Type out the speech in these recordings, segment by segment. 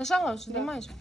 Нажала вже, Да. майже. Е,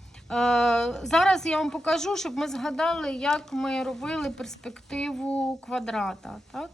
зараз я вам покажу, щоб ми згадали, як ми робили перспективу квадрата. Так?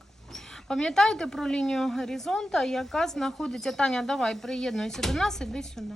Пам'ятаєте про лінію горизонта, яка знаходиться. Таня, давай, приєднуйся до нас, іди сюди.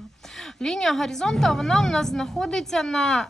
Лінія горизонта вона в нас знаходиться на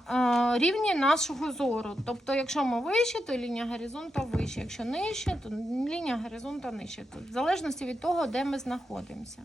е, рівні нашого зору. Тобто, якщо ми вище, то лінія горизонта вище. Якщо нижче, то лінія горизонта нижче. Тут, в залежності від того, де ми знаходимося.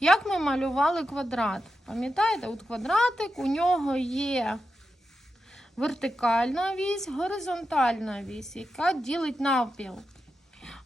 Як ми малювали квадрат? Пам'ятаєте, от квадратик, у нього є вертикальна вісь, горизонтальна вісь, яка ділить навпіл.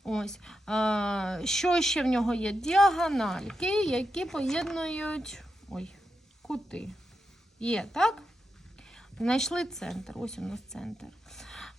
Ось. А, що ще в нього є? Діагональки, які поєднують ой, кути. Є, так? Знайшли центр. Ось у нас центр.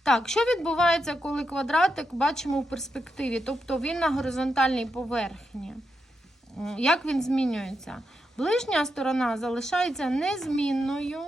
Так, що відбувається, коли квадратик бачимо в перспективі? Тобто він на горизонтальній поверхні. Як він змінюється? Ближня сторона залишається незмінною.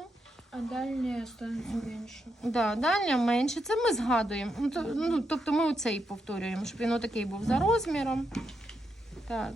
А дальняя становится меньше. Да, дальня менше. Це ми згадуємо. Ну, то- ну, тобто ми оцей повторюємо, щоб він отакий був за розміром. Так.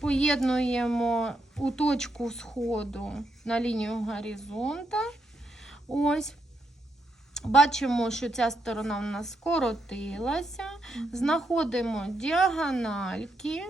Поєднуємо у точку сходу на лінію горизонта. Ось. Бачимо, що ця сторона в нас скоротилася. Знаходимо діагональки.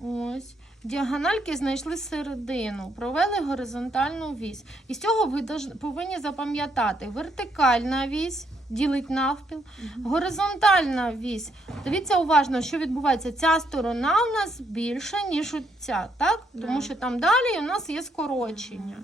Ось. Діагональки знайшли середину, провели горизонтальну вісь. І з цього ви повинні запам'ятати: вертикальна вісь ділить навпіл, горизонтальна вісь. Дивіться уважно, що відбувається. Ця сторона у нас більша, ніж ця, так? Тому що там далі у нас є скорочення.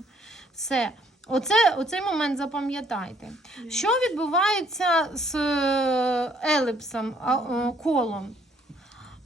Все. Оце, оцей момент запам'ятайте. Що відбувається з е, еліпсом, е, колом?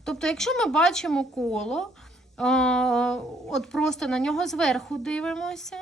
Тобто, якщо ми бачимо коло, от просто на нього зверху дивимося,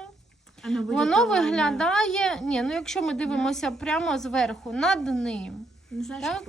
Оно будет воно виглядає. Ні, ну якщо ми дивимося прямо зверху над ним, Ну, значит, Так?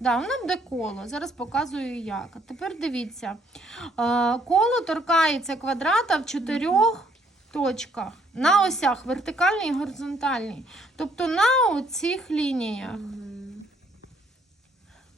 да, воно буде коло. Зараз показую як. А тепер дивіться. Коло торкається квадрата в чотирьох точках. На осях вертикальній і горизонтальній. Тобто на оцих лініях.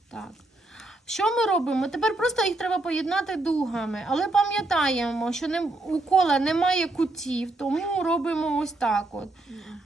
Так. Що ми робимо? Тепер просто їх треба поєднати дугами. Але пам'ятаємо, що не, у кола немає кутів, тому робимо ось так. От.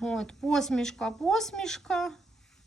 От, посмішка, посмішка.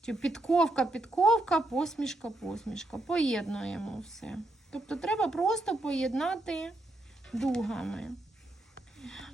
Чи підковка, підковка, посмішка, посмішка. Поєднуємо все. Тобто треба просто поєднати дугами.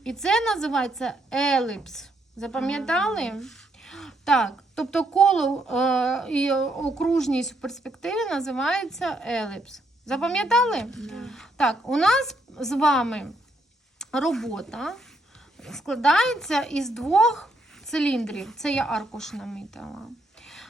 І це називається еліпс. Запам'ятали? Так, тобто коло е, і окружність в перспективі називається еліпс. Запам'ятали? Да. Так, у нас з вами робота складається із двох циліндрів. Це я аркуш намітила.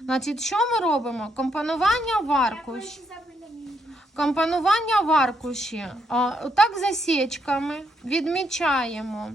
Значить, що ми робимо? Компонування в аркуші. Компонування в аркуші. А, Отак засічками відмічаємо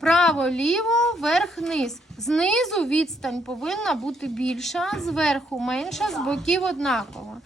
право, ліво, верх, низ. Знизу відстань повинна бути більша, зверху менша, з боків однакова.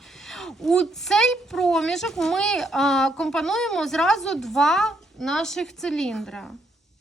У цей проміжок ми а, компонуємо зразу два наших циліндра.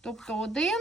Тобто один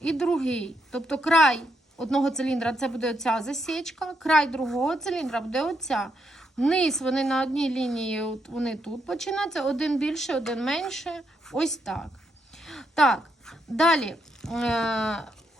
і другий. Тобто край одного циліндра це буде оця засічка, край другого циліндра буде оця. Низ вони на одній лінії, вони тут починаються, один більше, один менше. Ось так. Так, далі.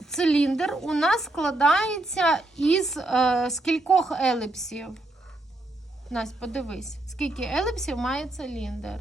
Циліндр у нас складається із е- скількох еліпсів. Настя, подивись, скільки еліпсів має циліндр?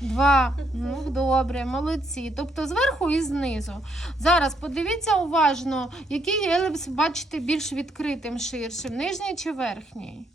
Два. Ну, добре, молодці. Тобто зверху і знизу. Зараз подивіться уважно, який еліпс бачите більш відкритим, ширшим, нижній чи верхній?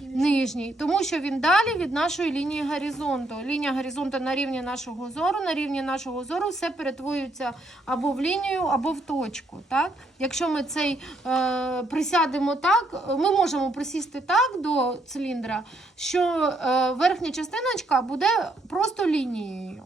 Нижній, тому що він далі від нашої лінії горизонту. Лінія горизонту на рівні нашого зору, на рівні нашого зору все перетворюється або в лінію, або в точку. Так? Якщо ми цей е, присядемо так, ми можемо присісти так до циліндра, що е, верхня частиночка буде просто лінією.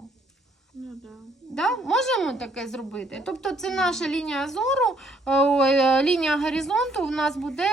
Ну да. Да? Можемо таке зробити. Тобто це наша лінія зору, е, е, лінія горизонту в нас буде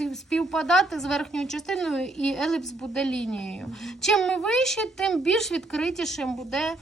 е, співпадати з верхньою частиною, і еліпс буде лінією. Чим ми вище, тим більш відкритішим буде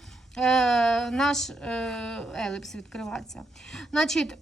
наш еліпс відкриватися. Значить,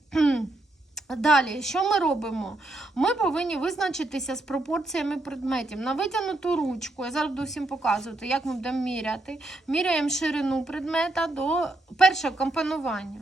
Далі, що ми робимо? Ми повинні визначитися з пропорціями предметів. На витягнуту ручку, я зараз буду всім показувати, як ми будемо міряти. Міряємо ширину предмета до перше компонування.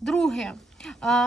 Друге,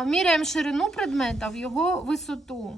міряємо ширину предмета в його висоту.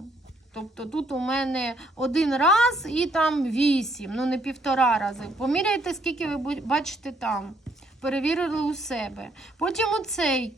Тобто тут у мене один раз і там вісім, ну не півтора рази. Поміряйте, скільки ви бачите там. Перевірили у себе. Потім оцей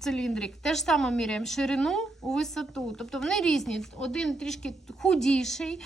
циліндрик теж саме міряємо ширину у висоту. Тобто вони різні. Один трішки худіший,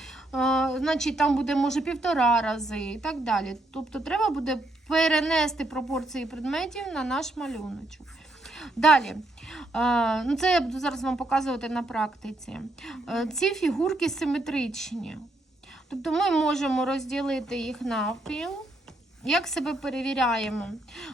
значить там буде може півтора рази і так далі. Тобто треба буде перенести пропорції предметів на наш малюночок. Далі, е, ну це я буду зараз вам показувати на практиці. Е, Ці фігурки симетричні. Тобто ми можемо розділити їх навпіл. Як себе перевіряємо?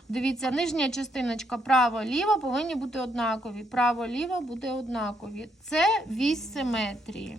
Дивіться, нижня частиночка право-ліво повинні бути однакові. Право-ліво буде однакові. Це вісь симетрії.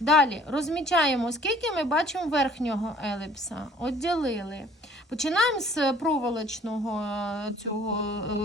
Далі розмічаємо, скільки ми бачимо верхнього еліпса. Отділили. Починаємо з проволочного е, цього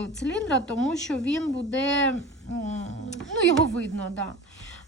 е, циліндра, тому що він буде, ну його видно, да.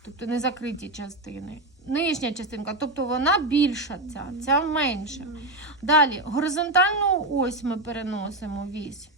тобто не закриті частини. Нижня частинка, тобто вона більша, ця, ця менша. Далі, горизонтальну ось ми переносимо вісь.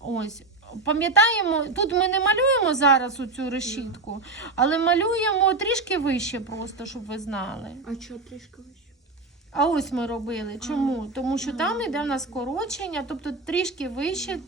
Ось. Пам'ятаємо, тут ми не малюємо зараз у цю решітку, але малюємо трішки вище, просто, щоб ви знали. А що трішки вище? А ось ми робили. Чому? Тому що там йде в нас скорочення, тобто трішки вище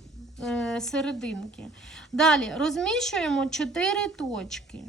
е, серединки. Далі розміщуємо 4 точки.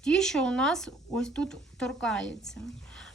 Ті, що у нас ось тут торкається.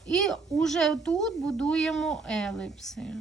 І уже тут будуємо еліпси.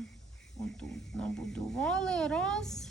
Отут набудували раз.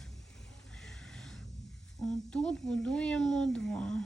Отут будуємо два.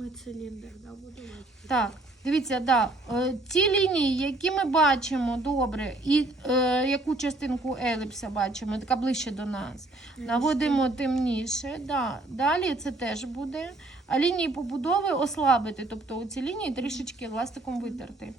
Ми циліндр, да, будувати. Так, дивіться, да, е, ті лінії, які ми бачимо добре, і е, яку частинку еліпса бачимо, така ближче до нас. Наводимо темніше. Да. Далі це теж буде. А лінії побудови ослабити, тобто ці лінії трішечки ластиком витерти.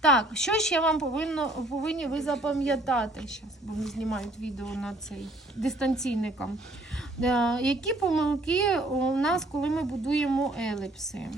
Так, що ще вам повинно, повинні ви запам'ятати? Щас, бо вони знімають відео на цей дистанційником. Які помилки у нас, коли ми будуємо еліпси? Е,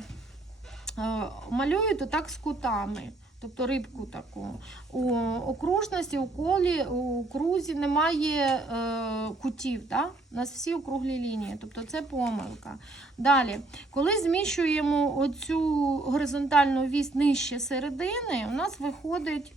малюють отак з кутами. Тобто рибку таку. У окружності, у колі, у крузі немає е, кутів. Да? У нас всі округлі лінії. Тобто це помилка. Далі, коли зміщуємо оцю горизонтальну вісь нижче середини, у нас виходить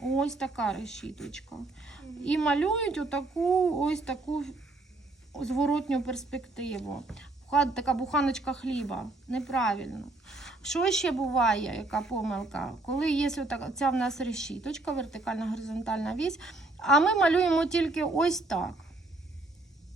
ось така решіточка. І малюють отаку ось таку зворотню перспективу. Така буханочка хліба. Неправильно. Що ще буває, яка помилка? Коли є ця в нас решіточка, вертикальна горизонтальна вісь, а ми малюємо тільки ось так.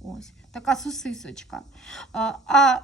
Ось, така сосисочка. А, а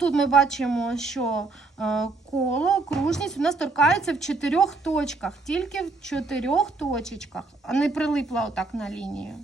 тут ми бачимо, що е, коло, окружність у нас торкається в чотирьох точках, тільки в чотирьох точечках, а не прилипла отак на лінію.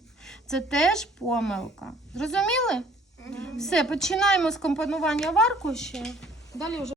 Це теж помилка. Зрозуміли? Все, починаємо з компонування в. Далі вже